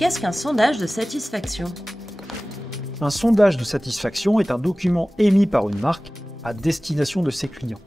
Qu'est-ce qu'un sondage de satisfaction? Un sondage de satisfaction est un document émis par une marque à destination de ses clients.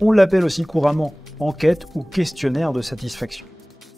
On l'appelle aussi couramment enquête ou questionnaire de satisfaction.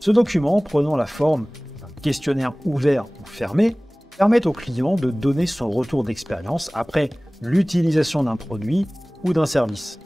Ce document, prenant la forme d'un questionnaire ouvert ou fermé, permet au client de donner son retour d'expérience après l'utilisation d'un produit ou d'un service.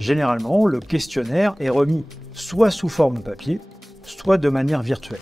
Généralement, le questionnaire est remis soit sous forme papier, soit de manière virtuelle.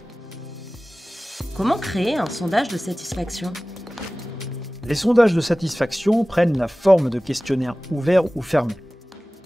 Comment créer un sondage de satisfaction? Les sondages de satisfaction prennent la forme de questionnaires ouverts ou fermés.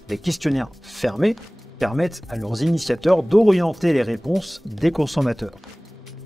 Les questionnaires fermés permettent à leurs initiateurs d'orienter les réponses des consommateurs.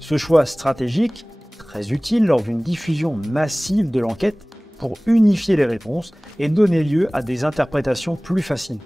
Ce choix stratégique, très utile lors d'une diffusion massive de l'enquête pour unifier les réponses et donner lieu à des interprétations plus faciles.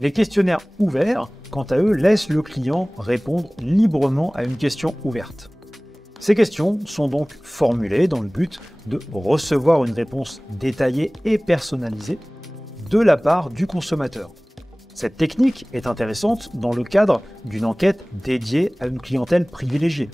Les questionnaires ouverts, quant à eux, laissent le client répondre librement à une question ouverte. Ces questions sont donc formulées dans le but de recevoir une réponse détaillée et personnalisée de la part du consommateur. Cette technique est intéressante dans le cadre d'une enquête dédiée à une clientèle privilégiée.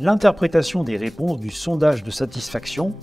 L'interprétation des réponses du sondage de satisfaction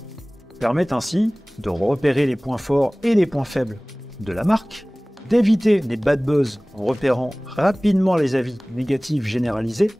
permet ainsi de repérer les points forts et les points faibles de la marque, d'éviter les bad buzz en repérant rapidement les avis négatifs généralisés,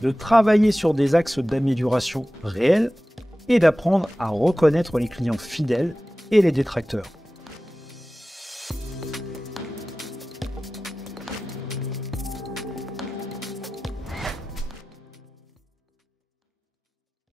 de travailler sur des axes d'amélioration réels et d'apprendre à reconnaître les clients fidèles et les détracteurs.